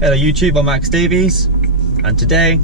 Hello YouTube, I'm Max Davies and today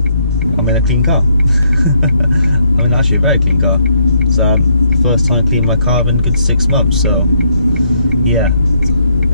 I'm in a clean car. I'm in actually a very clean car. So um, first time cleaning my car in good six months, so yeah.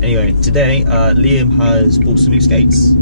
Anyway, today uh, Liam has bought some new skates.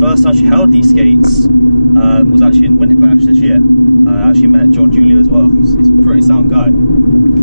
First I actually held these skates um, was actually in Winter Clash this year. Uh, I actually met Jon Julio as well. He's, he's a pretty sound guy.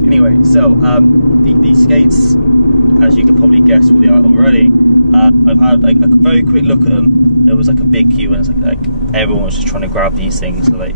Anyway, so um, the, these skates, as you could probably guess what they are already, uh, I've had like a very quick look at them. There was like a big queue, and it's like, like everyone was just trying to grab these things. So like,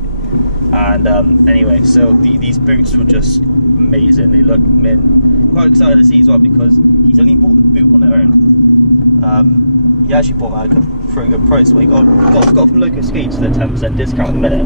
and um, anyway, so the, these boots were just amazing. They look, mean, quite excited to see as well because he's only bought the boot on their own. Um, he actually bought like a pretty good price. Well, he got got, got from Loco Skates the 10% discount in a minute.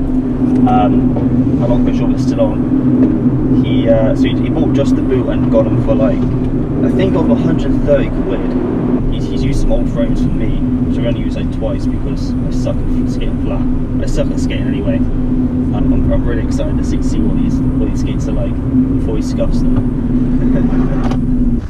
Um, I'm not quite sure if it's still on. He uh, so he, he, bought just the boot and got them for like I think of 130 quid. He's, he's used some old frames for me, which I only used like twice because I suck at skating flat. I suck at skating anyway. I'm, I'm, I'm really excited to see, see what these what these skates are like before he scuffs them.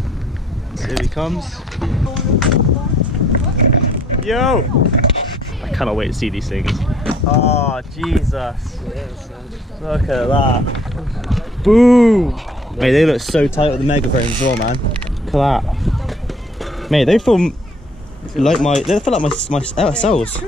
Here he comes. Yo! I cannot wait to see these things. Oh, Jesus. Look at that. Boom! Mate, they look so tight with the megaphones frames as well, man. Look at that. Mate, they feel like my, they feel like my, my LSLs.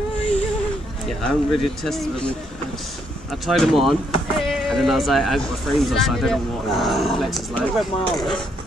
Yeah, I haven't really tested them. I, just, tried them on, and then I was like, I've got frames on, so I don't know what uh, flex is like.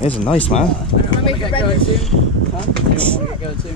These are nice, man.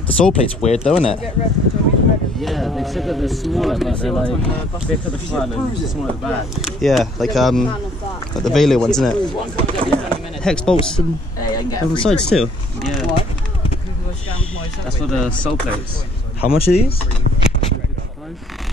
The soul plate's weird though, isn't it? Yeah, they said that they're smaller, but they're like at the front and at the back. Yeah, like um, like the Valo ones, isn't it? Yeah. Hex bolts and on the sides too. Yeah. That's for the soul plates. How much are these?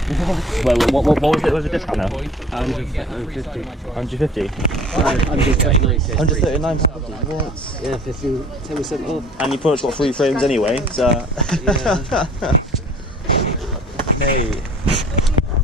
Wait, what, what, what was it? Was it discount now? 150. 150. 139. 139 What? Yeah, 15, 10% off. And you pretty much got three frames anyway, so. Yeah. Mate.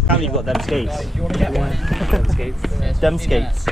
How many you got them skates? Them skates. Dem skates.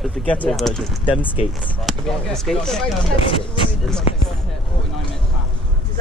There's the ghetto version. Dem skates. The skates?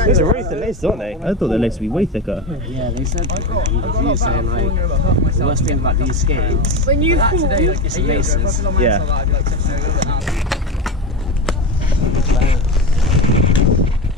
These are really thin laced, aren't they? I thought the lace would be way thicker. Yeah, they said in the review saying like the worst thing about these skates When you fall, is the laces. Yeah.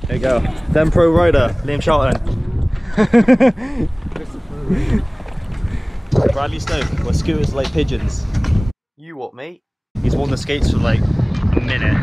There you go. Then Pro Rider, Liam Charlton. Bradley Stoke, where scooters are like pigeons. You what, mate? He's worn the skates for like a minute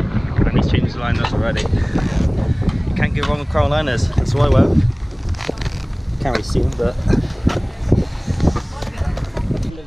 and he's changed the liners already. Can't go wrong with Crown liners, that's what I wear. Can't really see them, but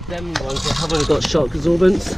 Them ones that haven't got shock absorbents.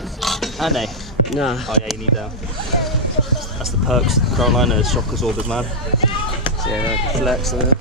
and they. Nah. Oh yeah, you need them. That's the perks. Crown liners, shock absorbers, man. So yeah, flex there.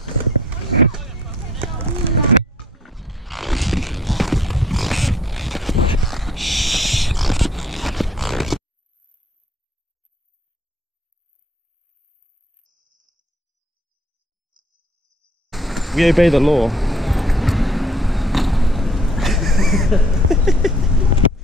We obey the law.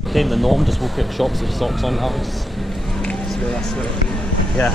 Became the norm, just walking in shops with socks on now. So that's it. Yeah.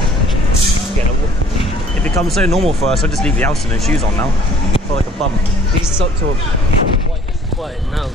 It's getting a- It becomes so normal for us, I just leave the house with no shoes on now. I feel like a bum. These socks are white as white now.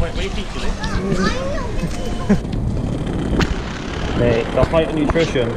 Wait, wait, feet, Mate, the height of nutrition.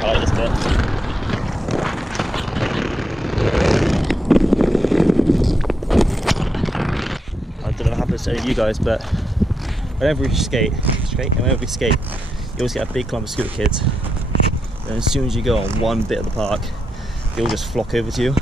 I like this bit. I you guys, but whenever we skate, skate, whenever we skate, you always get a big clump of scooter kids. And as soon as you go on one bit of the park, they all just flock over to you.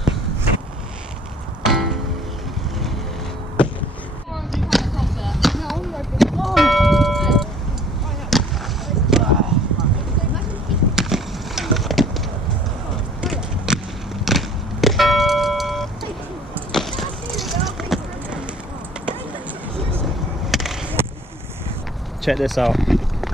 Check this out.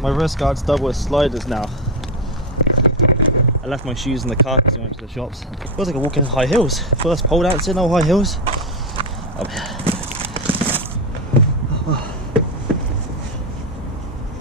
My wrist guard's double with sliders now. I left my shoes in the car because we went to the shops. Feels like I walk in high heels. First pole dance in all high heels. Oh.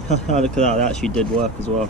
Look at that, that actually did work as well.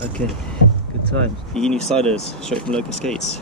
Okay, good times. You new sliders, straight from Loco Skates.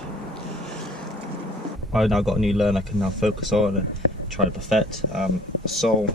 I've now got a new learn I can now focus on and try to perfect. Um, so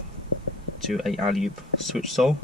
to a alley switch soul.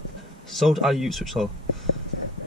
Soul to alley switch soul.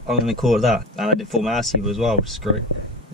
I'm going to call it that. And I did full massive as well, which is great.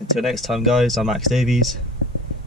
Until next time, guys, I'm Max Davies.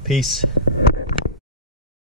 Peace.